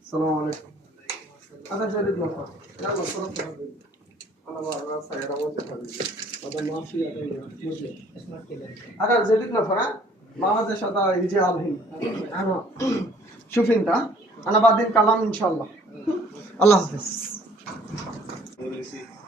السلام عليكم هذا جديد نفر يلا صرفت حبيبي انا بقى انا سعيد اموت يا حبيبي هذا ما في مسلم هذا جديد نفر ها ما هذا شدا يجي على الهند انا شوف انت ها؟ انا بعدين كلام ان شاء الله الله حافظ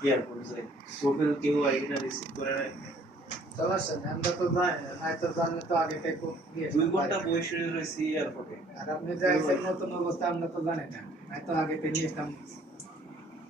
এয়ারপোর্টে সোফেল কেউ আইডিটা রিসিভ করে নেয় আমরা তো জানি হয়তো জানলে তো আগে থেকে দুই ঘণ্টা বসে রয়েছি এয়ারপোর্টে আর আপনি যে আইসেন নতুন অবস্থা আমরা তো জানি না। হয়তো আগে থেকে নিয়ে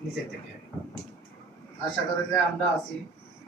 নিচে থেকে। আশা করি যে আমরা আছি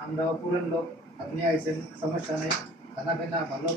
আমরাও পুরেন লোক আপনি আইসেন সমস্যা নেই। খানা পিনা ভালো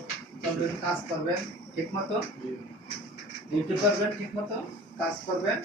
চলবেন কাজ করবেন ঠিক মতো? ডিউটি করবেন ঠিক মতো? কাজ করবেন?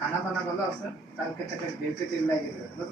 খানা পানা ভালো আছে কালকে থেকে ডিউটি ঠিক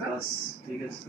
বাস ঠিক আছে।